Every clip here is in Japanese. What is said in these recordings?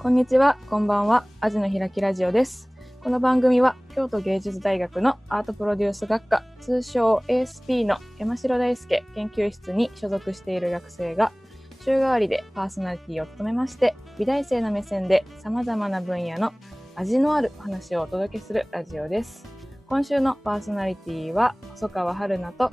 こんにちは、こんばんは。アジの開きラジオです。この番組は京都芸術大学のアートプロデュース学科、通称 ASP の山城大輔研究室に所属している学生が週替わりでパーソナリティを務めまして、美大生の目線で様々な分野の味のあるお話をお届けするラジオです。今週のパーソナリティは細川春菜と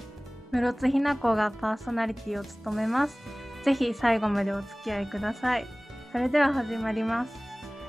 室津ひな子がパーソナリティを務めます。ぜひ最後までお付き合いください。それでは始まります。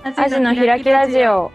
アアジの開きラジ。オ。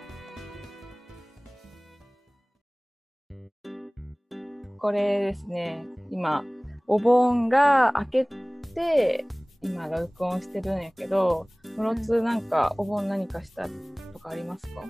これですね、今、お盆が明けて、今、録音してるんやけど、室津なんか、お盆何かしたとかありますか？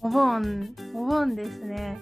お盆、お盆ですね。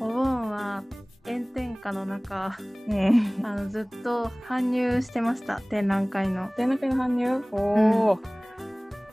お盆は炎天下の中、うん。あのずっと搬入してました。展覧会の。展覧会の搬入？おー、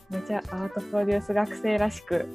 めちゃアートプロデュース学生らしく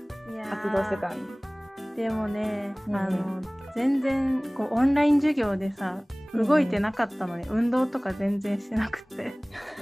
活動してたんでもね、うんあの全然こうオンライン授業でさ動いてなかったのに、運動とか全然してなくて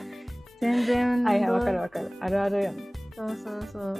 全然運動はいはい、わかるわかる。あるあるよね。そうそうそう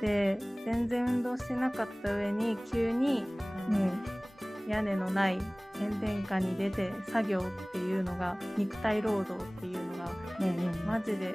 で全然運動してなかった上に急に、うん。屋根のない炎天下に出て作業っていうのが肉体労働っていうのがうんうん。マジで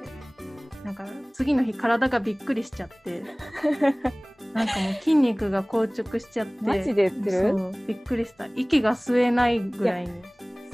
なんか次の日体がびっくりしちゃって。なんかもう筋肉が硬直しちゃって。マジで言ってる？びっくりした。息が吸えないぐらいに。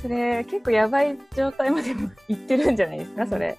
それ結構やばい状態までも行ってるんじゃないですか、うん。それ。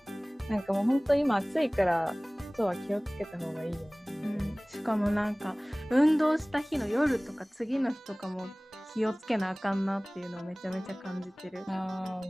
なんかもう本当今暑いから人は気をつけた方がいいよ、ね。うん。しかもなんか運動した日の夜とか次の日とかも気をつけなあかんなっていうのをめちゃめちゃ感じてる。あー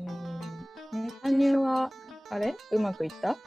うん。ね搬入はあれ？うまくいった？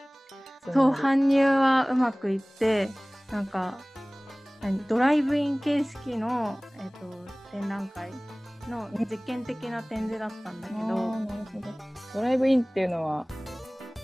そうは搬入はうまくいってなんか何？ドライブイン形式の、えっと展覧会の実験的な展示だったんだけど、なるほど。ドライブインっていうのは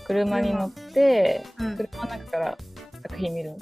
車に乗ってうん。車の中から作品見る？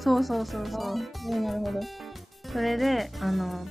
そうそうそうそう。あーなるほど。それであの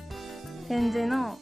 展示の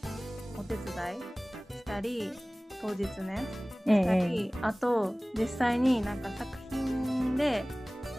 お手伝いしたり当日ねうんしたり、あと実際になんか作品で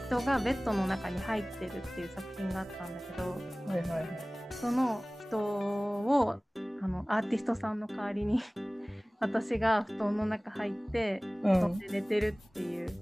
人がベッドの中に入ってるっていう作品があったんだけどはいはいはい。その人をあのアーティストさんの代わりに 私が布団の中入って布うん。団で寝てるっていう。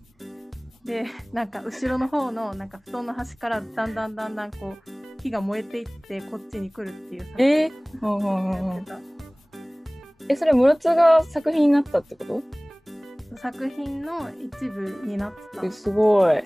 でなんか後ろの方のなんか布団の端からだんだんだんだんこう火が燃えていってこっちに来るっていうえー、ほうほうほうほうやってた。えそれ室津が作品になったってこと？作品の一部になってた。えすごい。そう。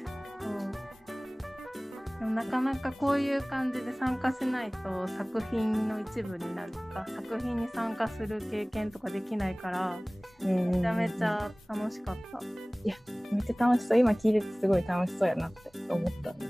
でもなかなかこういう感じで参加しないと作品の一部になるとか作品に参加する経験とかできないからめめちゃめちゃ楽しかった。めっちゃ楽しそう。今聞いててすごい楽しそうやなって思ったね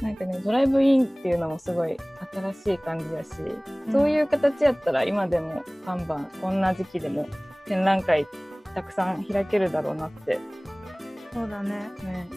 なんかねドライブインっていうのもすごい新しい感じだし、そういう形やったら今でもバンバンこんな時期でも展覧会たくさん開けるだろうなってそうだね。ね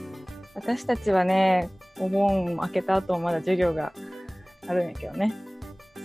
私たちはねお盆明けた後もまだ授業があるんやけどね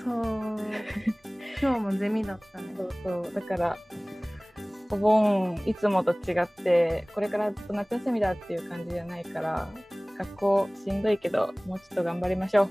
そう。今日もゼミだったね。そうそうだからお盆いつもと違ってこれからずっと夏休みだっていう感じじゃないから学校しんどいけどもうちょっと頑張りましょう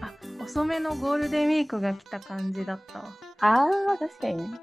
あ遅めのゴールデンウィークが来た感じだったわ。あー確かにね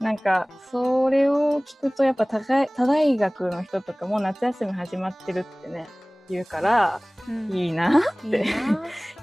なんかそれを聞くとやっぱ他大学の人とかも夏休み始まってるってね言うからうん。うん、いいないい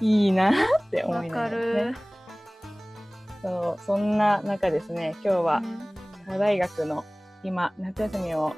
いいなってな。思いながらねる。そうそんな中ですね今日はうん他大学の今夏休みを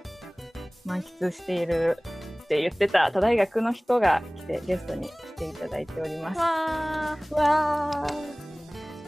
満喫しているって言ってた他大学の人が来てゲストに来ていただいております。わーわ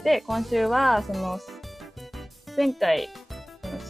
ーで今週はその前回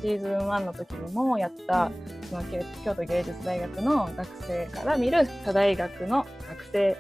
シーズン1の時にもやったその京京都芸術大学の学生から見る他大学の学生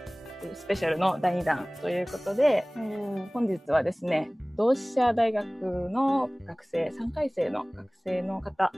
スペシャルの第2弾ということでうん本日はですね同志社大学の学生3回生の学生の方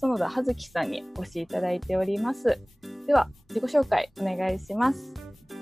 園田葉月さんにお越しいただいておりますでは自己紹介お願いします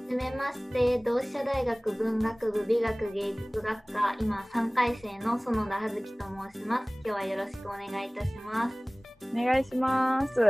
はじめまして、同志社大学文学部美学芸術学科、今3回生の園田葉月と申します。今日はよろしくお願いいたします。お願いします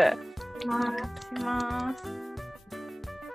まお願いします。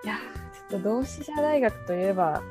いや同志社大学といえば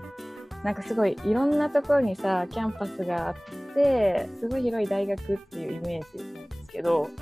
なんかすごいいろんなところにさキャンパスがあってすごい広い大学っていうイメージなんですけどはい。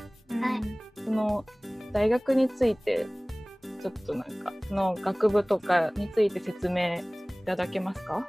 その大学についてちょっとなんかその学部とかについて説明いただけますか？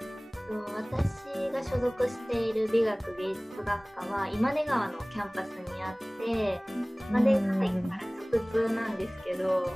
と私が所属している美学芸術学科は今出川のキャンパスにあって今出川駅から直通なんですけど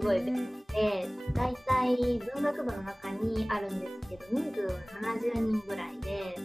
すごい便利で大体文学部の中にあるんですけど人数は70人ぐらいで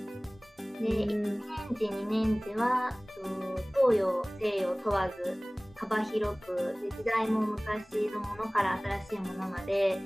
で1年時2年時はと東洋西洋問わず幅広くで時代も昔のものから新しいものまで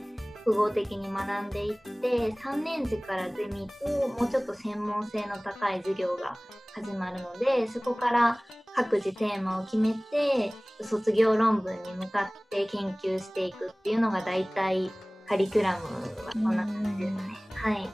複合的に学んでいって3年時からゼミともうちょっと専門性の高い授業が始まるのでそこから各自テーマを決めて卒業論文に向かって研究していくっていうのが大体カリキュラムはそんな感じですね。はい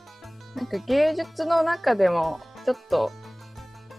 なんか芸術の中でもちょっと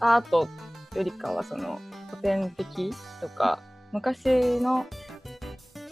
アートよりかはその古典的とか昔の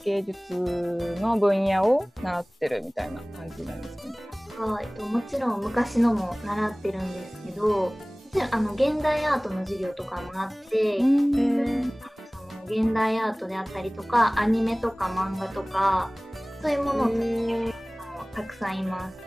芸術の分野を習ってるみたいな感じなんですかね。はい、えっともちろん昔のも習ってるんですけどもちろんあの現代アートの授業とかもあって、その現代アートであったりとかアニメとか漫画とかそういうものをたくさんいます。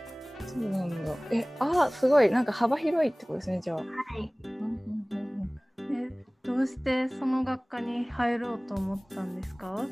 そうなんだ。え、あ、すごいなんか幅広いってことですね。じゃあ。はい、どうしてその学科に入ろうと思ったんですか？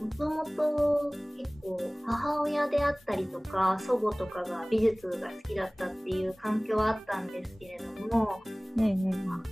もともと結構母親であったりとか祖母とかが美術が好きだったっていう環境はあったんですけれどもうんうん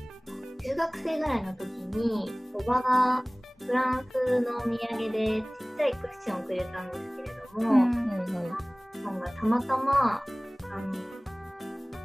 中学生ぐらいの時におばがフランスのお土産でちっちゃいクッションをくれたんですけれども、うん。はいはい。本がたまたまあの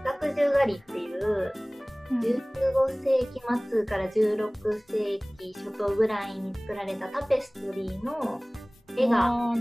学十狩りっていううん15世紀末から16世紀初頭ぐらいに作られたタペストリーの絵が、はい、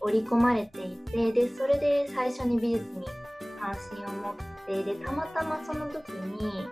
織り込まれていてでそれで最初に美術に関心を持ってでたまたまその時に、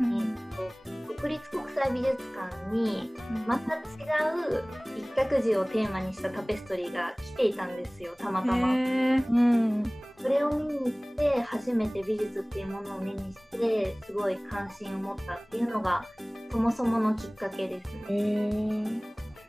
うん。えっと国立国際美術館にまた違う一角寺をテーマにしたタペストリーが来ていたんですよたまたま。それを見に行って初めて美術っていうものを目にしてすごい関心を持ったっていうのがそもそものきっかけですえね。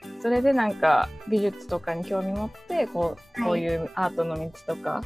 ー、それでなんか美術とかに興味持ってこうはい。こういうアートの道とか、は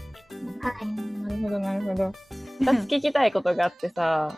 い。なるほどなるほど。2つ聞きたいことがあってさ。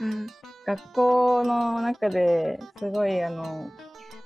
うん学校の中ですごいあの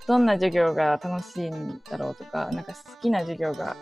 どんな授業が楽しいんだろうとかなんか好きな授業が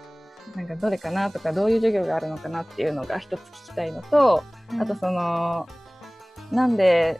なんかどれかなとかどういう授業があるのかなっていうのが一つ聞きたいのと、あとそのなんで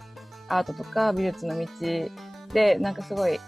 アートとか美術の道でなんかすごい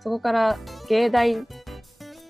そこから芸大っ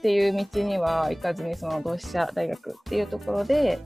ていう道には行かずにその同志社大学っていうところで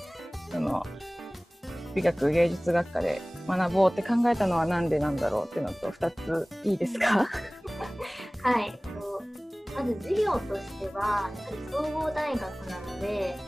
その美学芸術学科で学ぼうって考えたのはなんでなんだろうっていうのと2ついいですか？はい、えっとまず授業としてはやはり総合大学なので、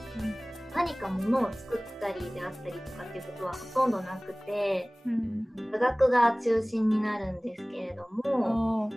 何かものを作ったりであったりとかっていうことはほとんどなくてうん。座学が中心になるんですけれども、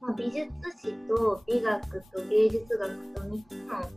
あまあ、美術史と美学と芸術学と3つの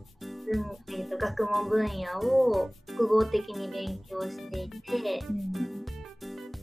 分、えー、と学問分野を複合的に勉強していてうん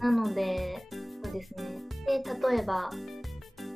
なのでそうですね。で例えば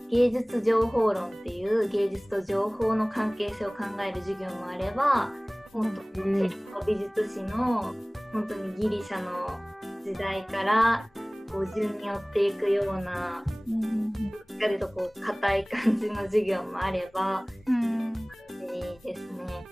芸術情報論っていう芸術と情報の関係性を考える授業もあれば本当うんに美術史の本当にギリシャの時代からこう順に追っていくようなうんしっかりとこう硬い感じの授業もあればうんでですね。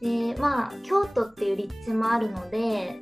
でまあ京都っていう立地もあるので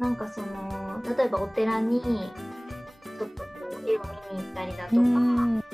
なんかその例えばお寺にちょっとこう絵を見に行ったりだとか、うん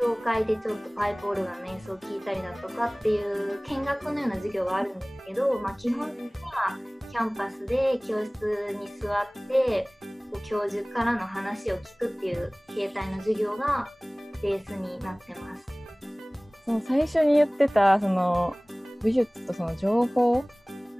教会でちょっとパイプオルガンの演奏を聞いたりだとかっていう見学のような授業はあるんですけど、まあ、基本的にはキャンパスで教室に座ってこう教授からの話を聞くっていう形態の授業がベースになってます。その最初に言ってたその美術とその情報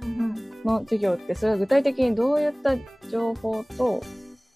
うんの授業ってそれは具体的にどういった情報と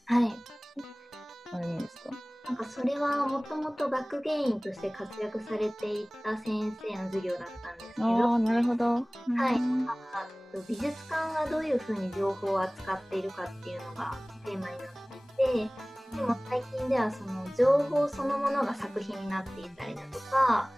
はい。あれなんですか？なんかそれはもともと学芸員として活躍されていた先生の授業だったんですけど、ああ、なるほど。はい、あ美術館がどういうふうに情報を扱っているかっていうのがテーマになっていてでも最近ではその情報そのものが作品になっていたりだとか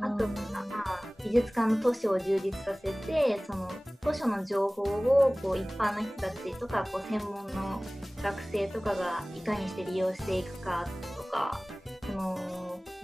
あとは、まあ、美術館の図書を充実させてその図書の情報をこう一般の人たちとかこう専門の学生とかがいかにして利用していくかとかその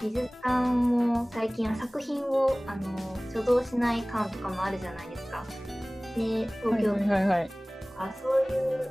美術館も最近は作品をあの所蔵しない館とかもあるじゃないですか。で東京はいはいはい。あそういう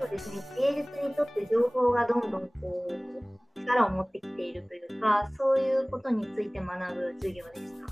そうですね芸術にとって情報がどんどんこう力を持ってきているというかそういうことについて学ぶ授業でした。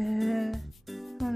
へえ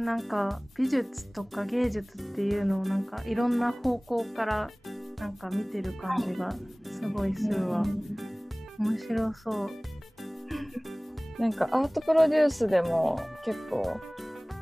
なんか美術とか芸術っていうのをなんかいろんな方向からなんか見てる感じがすごいするわ。面白そう。なんかアートプロデュースでも結構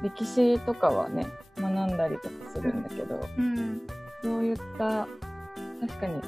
歴史とかはね学んだりとかするんだけど、うん。そういった確かに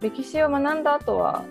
歴史を学んだ後は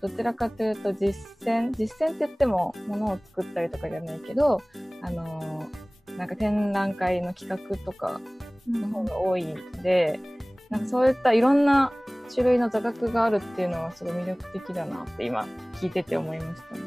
どちらかというと実践実践って言ってもものを作ったりとかじゃないけどあのなんか展覧会の企画とかの方が多いので、なんかそういったいろんな種類の座学があるっていうのはすごい魅力的だなって今聞いてて思いましたね。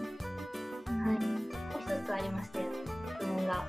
はい、もう一つありましたよね質問が。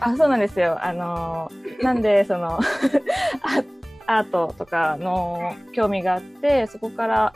あそうなんですよ。あのなんでその アアートとかの興味があってそこから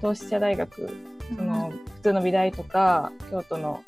同志社大学その普通の美大とか京都の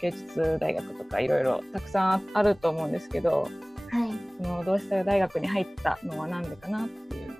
芸術大学とかいろいろたくさんあると思うんですけどはいその同志社大学に入ったのは何でかなっていう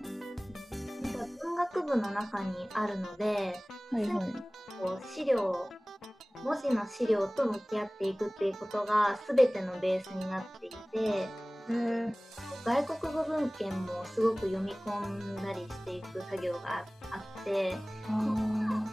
文学部の中にあるのでの。はいはい。こう資料文字の資料と向き合っていくっていうことが全てのベースになっていて外国語文献もすごく読み込んだりしていく作業があってあ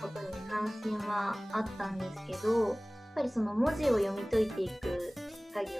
ことに関心はあったんですけどやっぱりその文字を読み解いていく作業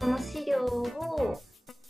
その資料を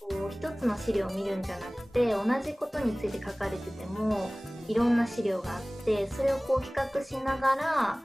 こう一つの資料を見るんじゃなくて同じことについて書かれててもいろんな資料があってそれをこう比較しながら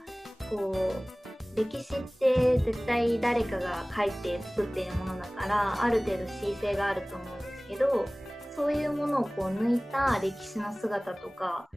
こう歴史って絶対誰かが書いて作っているものだからある程度恣意性があると思うんですけどそういうものをこう抜いた歴史の姿とか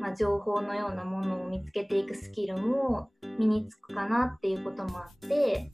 まあ、情報のようなものを見つけていくスキルも身につくかなっていうこともあって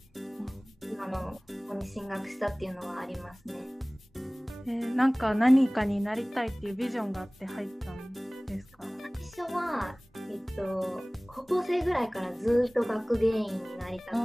今のここに進学したっていうのはありますね。えーなんか何かになりたいっていうビジョンがあって入ったんですか？最初は、えっと、高校生ぐらいからずっと学芸員になりたくあ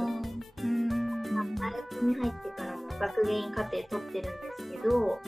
て。うん。大学に入ってからも学芸員課程取ってるんですけど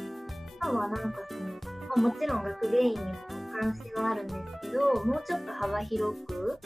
今はなんかその、まあ、もちろん学芸員にも関心はあるんですけどもうちょっと幅広く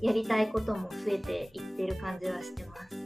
やりたいことも増えていってる感じはしてます。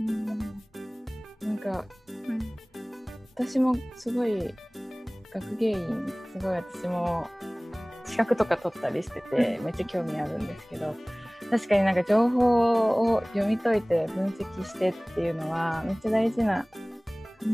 うん。なんかうん。私もすごい学芸員すごい私も資格とか取ったりしててめっちゃ興味あるんですけど確かになんか情報を読み解いて分析してっていうのはめっちゃ大事な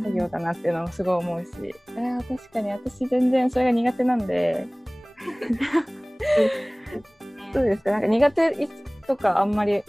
作業だなっていうのもすごい思うし、あー確かに私全然それが苦手なんで。どうですか？なんか苦手とかあんまり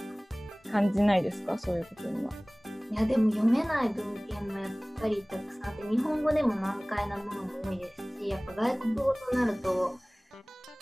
感じないですか？そういうことには。いやでも読めない文献もやっぱりたくさんあって日本語でも難解なものも多いですしやっぱ外国語となるとこ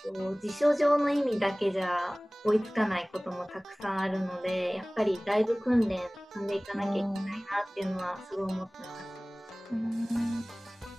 う辞書上の意味だけじゃ追いつかないこともたくさんあるのでやっぱりだいぶ訓練積んでいかなきゃいけないなっていうのはすごい思ってます。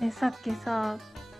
えさっきさ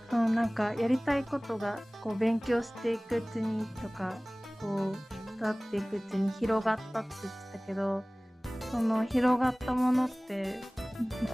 そのなんかやりたいことがこう勉強していくうちにとかこう育っていくうちに広がったって言ってたけどその広がったものって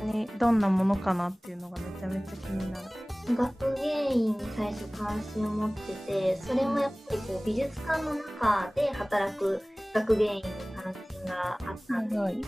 何どんなものかなっていうのがめちゃめちゃ気になる。学芸員に最初関心を持っててそれもやっぱりこう美術館の中で働く学芸員に関心があったんです。はい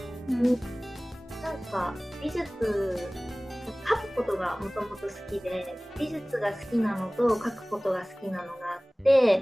なんか美術描くことがもともと好きで美術が好きなのと描くことが好きなのがあって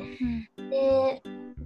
でやっ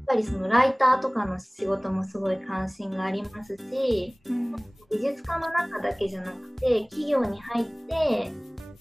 ぱりそのライターとかの仕事もすごい関心がありますしうん。美術館の中だけじゃなくて企業に入って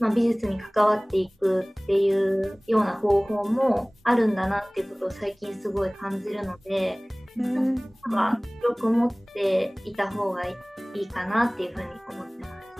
まあ、美術に関わっていくっていうような方法もあるんだなっていうことを最近すごい感じるので、うんなんか広く持っていた方がいいかなっていうふうに思ってます。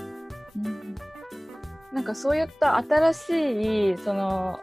なんかそういった新しいその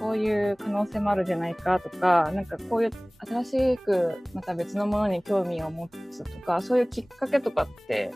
こういう可能性もあるじゃないかとかなんかこういう新しくまた別のものに興味を持つとかそういうきっかけとかって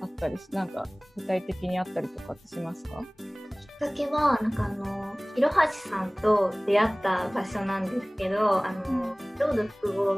あったりしなんか具体的にあったりとかってしますか？きっかけはなんかあの広橋さんと出会った場所なんですけどあのロード複合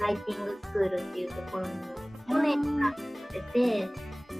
ライティングスクールっていうところに去年から出て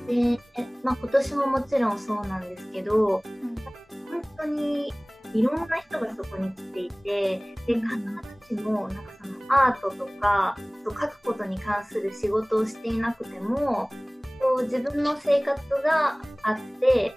で、まあ、今年ももちろんそうなんですけど本当にいろんな人がそこに来ていてで必ずしもなんかそのアートとか書くことに関する仕事をしていなくてもこう自分の生活があって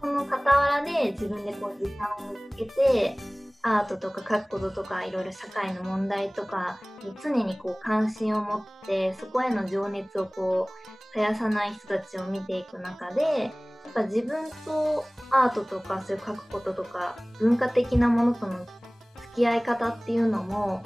その傍らで自分でこう時間をつけてアートとか書くこととかいろいろ社会の問題とかに常にこう関心を持ってそこへの情熱をこう絶やさない人たちを見ていく中でやっぱ自分とアートとかそういう書くこととか文化的なものとの付き合い方っていうのも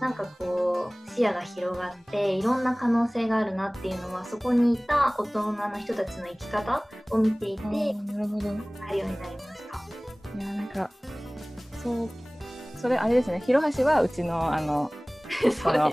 なんかこう視野が広がっていろんな可能性があるなっていうのはそこにいた大人の人たちの生き方を見ていてなるほど。いあるようになりました。やなんかそうそれあれですね。広橋はうちのあの そこの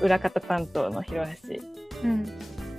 う裏方担当の広橋うん。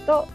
と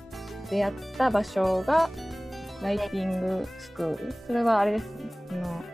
出会った場所がライティングスクール？それはあれですね。あの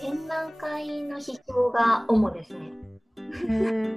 展覧会の批評が主ですね。へ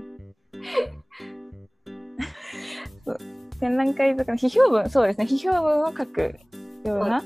展覧会とかの批評文そうですね批評文を書くようなス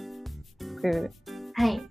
クールはい。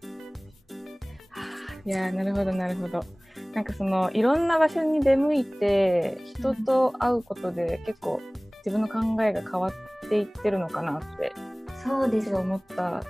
いやーなるほどなるほどなんかそのいろんな場所に出向いて人と会うことで結構自分の考えが変わっていってるのかなってそうです思ったん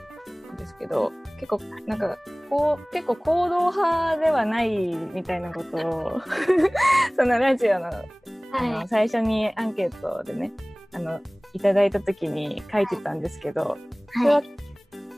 ですけど結構なんかこう結構行動派ではないみたいなことを そのラジオのあのは最初にアンケートでねあのいただいた時に書いてたんですけど、い。それははい。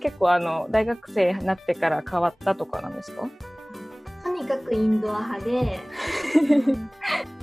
結構あの大学生になってから変わったとかなんですか？とにかくインドア派で、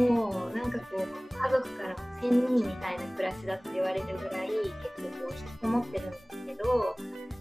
もうなんかこう家族からも仙人みたいな暮らしだって言われるぐらい結構こう引きこもってるんですけど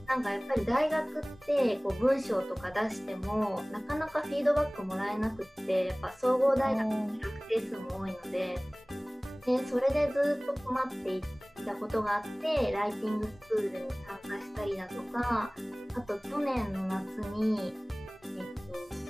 なんかやっぱり大学ってこう文章とか出してもなかなかフィードバックもらえなくってやっぱ総合大学の学生数も多いのででそれでずっと困っていたことがあってライティングスクールに参加したりだとかあと去年の夏に、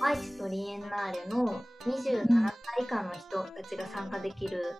愛知トリエンナーレの27歳以下の人たちが参加できる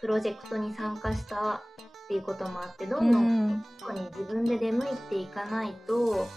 プロジェクトに参加したっていうこともあってどんどんここに自分で出向いていかないと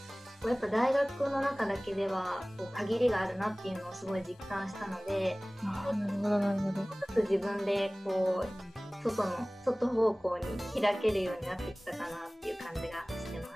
やっぱ大学の中だけではこう限りがあるなっていうのをすごい実感したのでなるほどなるほど。ちょっと自分でこう外の外方向に開けるようになってきたかなっていう感じがしてま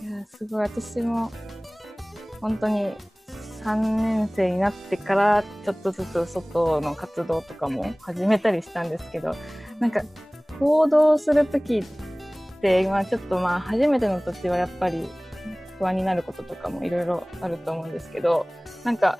す。いやすごい。私も本当に3年生になってからちょっとずつ外の活動とかも始めたりしたんですけどなんか行動する時って今ちょっとまあ初めての土地はやっぱり不安になることとかもいろいろあると思うんですけどなんか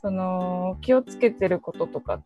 その気をつけてることとかっ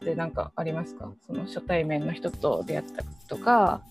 てなんかありますか？その初対面の人と出会ったとか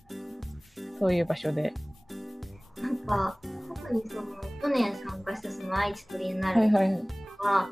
そういう場所で。なんか特にその去年参加したその愛知トリエンナーレはいはいはい。は、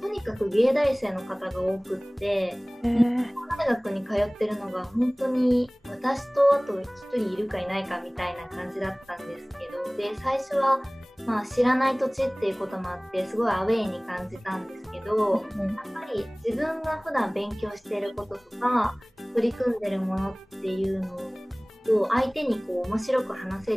とにかく芸大生の方が多くって大学に通ってるのが本当に私とあと1人いるかいないかみたいな感じだったんですけどで最初は、まあ、知らない土地っていうこともあってすごいアウェーに感じたんですけどうんやっぱり自分が普段勉強していることとか取り組んでるものっていうのを相手にこう面白く話せ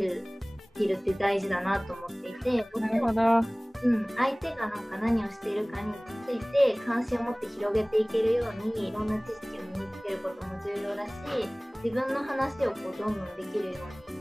るスキルって大事だなと思っていてなるほど。うん、相手がなんか何をしているかについて関心を持って広げていけるようにいろんな知識を身につけることも重要だし自分の話をこうどんどんできるように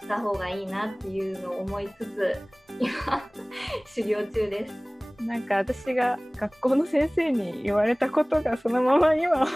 した方がいいなっていうのを思いつつ今 修行中です。なんか私が学校の先生に言われたことがそのまま今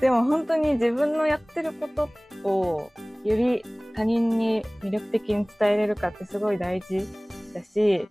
でも本当に自分のやってることをより他人に魅力的に伝えれるかってすごい大事だし、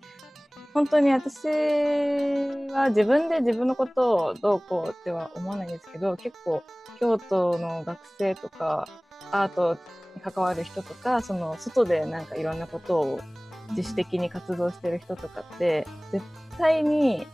本当に私は自分で自分のことをどうこうっては思わないんですけど、結構京都の学生とか、アートに関わる人とか、その外でなんかいろんなことを自主的に活動してる人とかって、絶対に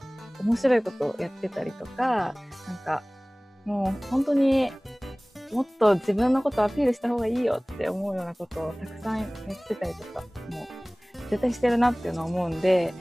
面白いことをやってたりとか、なんかもう本当にもっと自分のことをアピールした方がいいよって思うようなことをたくさんやってたりとか、もう絶対してるなっていうのを思うんで、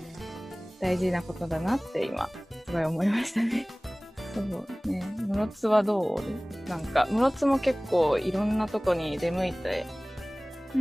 大事なことだなって今、すごい思いましたね。そうね。室津はどう？なんか、室津も結構いろんなとこに出向いて、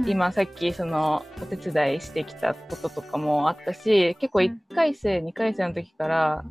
今さっきそのお手伝いしてきたこととかもあったし、結構1回生、2回生の時から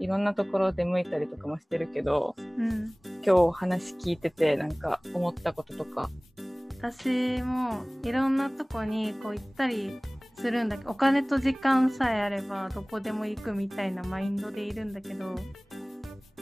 いろんなところ出向いたりとかもしてるけど、うん、今日話聞いててなんか思ったこととか。私もいろんなとこにこう行ったりするんだけどお金と時間さえあればどこでも行くみたいなマインドでいるんだけど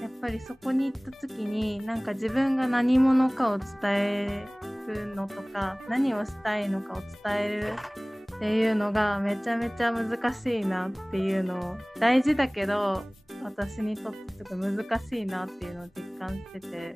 やっぱりそこに行った時になんか自分が何者かを伝えるのとか何をしたいのかを伝えるっていうのがめちゃめちゃ難しいなっていうのを大事だけど私にとってすごい難しいなっていうのを実感してて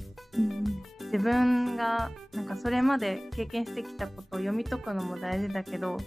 自分がなんかそれまで経験してきたことを読み解くのも大事だけど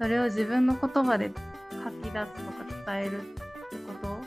それを自分の言葉で書き出すとか伝えるってこ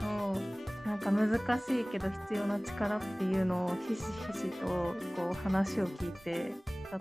とのなんか難しいけど必要な力っていうのをひしひしとこう話を聞いて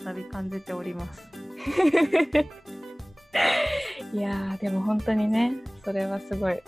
再び感じております。いやーでも本当にねそれはすごい。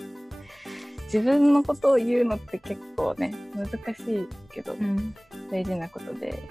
自分のことを言うのって結構ね難しいけどうん。大事なことで。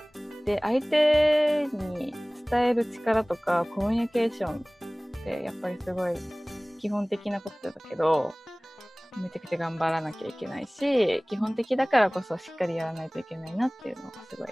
で相手に伝える力とかコミュニケーションってやっぱりすごい基本的なことだけどめちゃくちゃ頑張らなきゃいけないし基本的だからこそしっかりやらないといけないなっていうのはすごい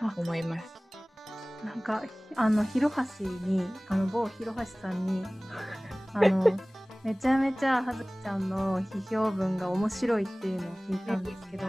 あ思います。なんかあの広橋にあの某広橋さんに あのめちゃめちゃはずきちゃんの批評文が面白いっていうのを聞いたんですけど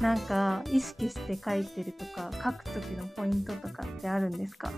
なんか意識して書いてるとか書く時のポイントとかってあるんですか、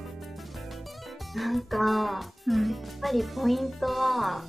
なんかうん。やっぱりポイントは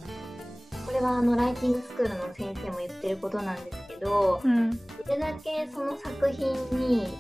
これはあのライティングスクールの先生も言ってることなんですけどうん。どれだけその作品に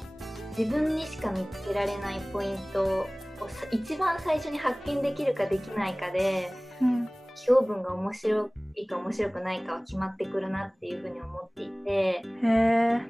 自分にしか見つけられないポイントをさ一番最初に発見できるかできないかでうん。表文が面白いか面白くないかは決まってくるなっていうふうに思っていてへえ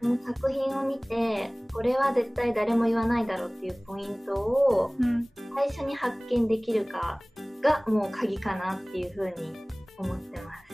その作品を見てこれは絶対誰も言わないだろうっていうポイントをうん。最初に発見できるかがもう鍵かなっていうふうに思ってます。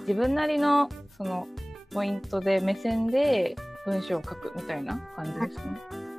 自分なりのそのポイントで目線で文章を書くみたいな感じですね。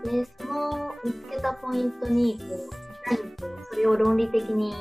でその見つけたポイントにこういかにこうそれを論理的に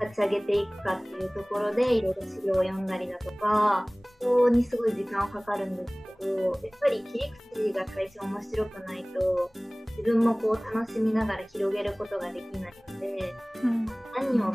立ち上げていくかっていうところでいろいろ資料を読んだりだとかそこにすごい時間かかるんですけどやっぱり切り口が最初面白くないと自分もこう楽しみながら広げることができないのでうん何を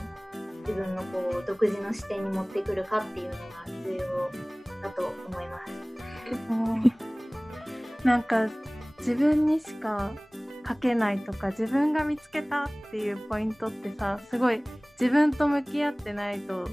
自分のこう独自の視点に持ってくるかっていうのが重要だと思います。なんか自分にしか書けないとか自分が見つけたっていうポイントってさすごい自分と向き合ってないと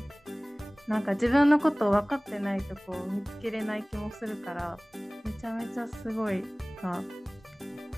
なんか自分のことを分かってないとこう見つけれない気もするからめちゃめちゃすごいなっ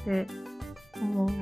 て思う。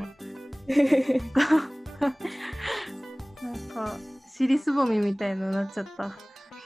なんか尻すぼみみたいになっちゃった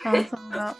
感想が。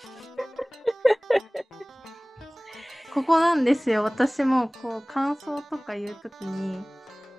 ここなんですよ。私もこう感想とか言う時に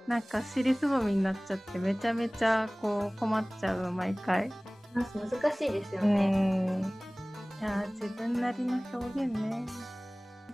なんか尻すぼみになっちゃってめちゃめちゃこう困っちゃう毎回。い難しいですようね。んやー自分なりの表現ね。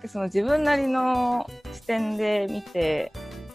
その自分なりの視点で見て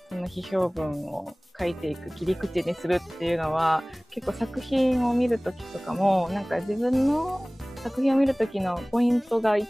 その批評文を書いていく切り口にするっていうのは結構作品を見るときとかもなんか自分の作品を見るときのポイントが一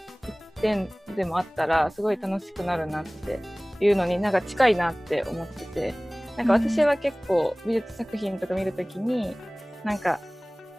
点でもあったらすごい楽しくなるなっていうのになんか近いなって思っててなんか私は結構美術作品とか見るときになんか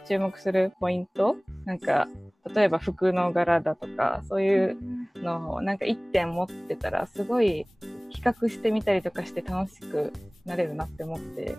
注目するポイントなんか例えば服の柄だとかそういうのをなんか一点持ってたらすごい比較してみたりとかして楽しくなれるなって思って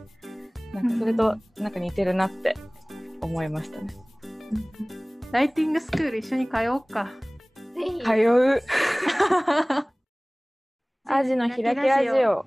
なんかそれとなんか似てるなって思いましたね。ライティングスクール一緒に通おうか。ぜひ。通う。アジの開きラジオ。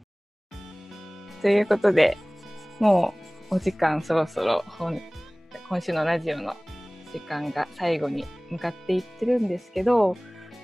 ということでもうお時間そろそろ本今週のラジオの時間が最後に向かっていってるんですけど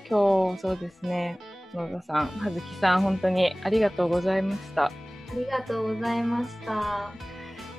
今日そうですね野田さん葉月さん本当にありがとうございました。ありがとうございました。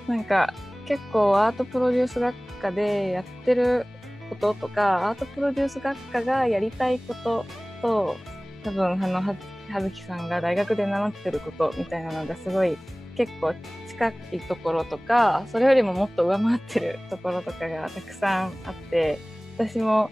なんか結構アートプロデュース学科でやってることとかアートプロデュース学科がやりたいことと多分あの葉月さんが大学で習ってることみたいなのがすごい結構近いところとかそれよりももっと上回ってるところとかがたくさんあって私も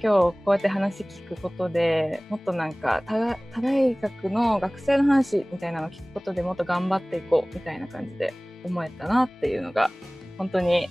今日こうやって話聞くことでもっとなんか他大学の学生の話みたいなのを聞くことでもっと頑張っていこうみたいな感じで思えたなっていうのが本当に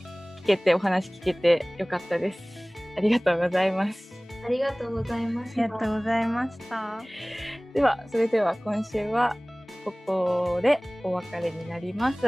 けてお話聞けてよかったです。ありがとうございます。ありがとうございまあした。りがとうございました。ではそれでは今週はここでお別れになります。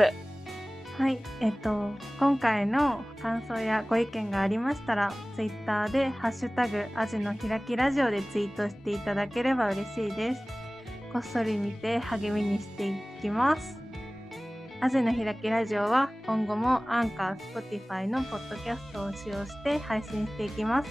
はい、えっと、今回の感想やご意見がありましたら、ツイッターで、ハッシュタグ、アジの開きラジオでツイートしていただければ嬉しいです。こっそり見て励みにしていきます。アジの開きラジオは今後もアンカー、スポティファイのポッドキャストを使用して配信していきます。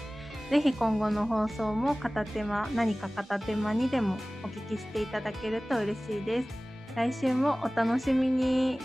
ぜひ今後の放送も片手間、何か片手間にでもお聞きしていただけると嬉しいです。来週もお楽しみに。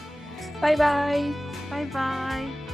バイバイ。バイバイ。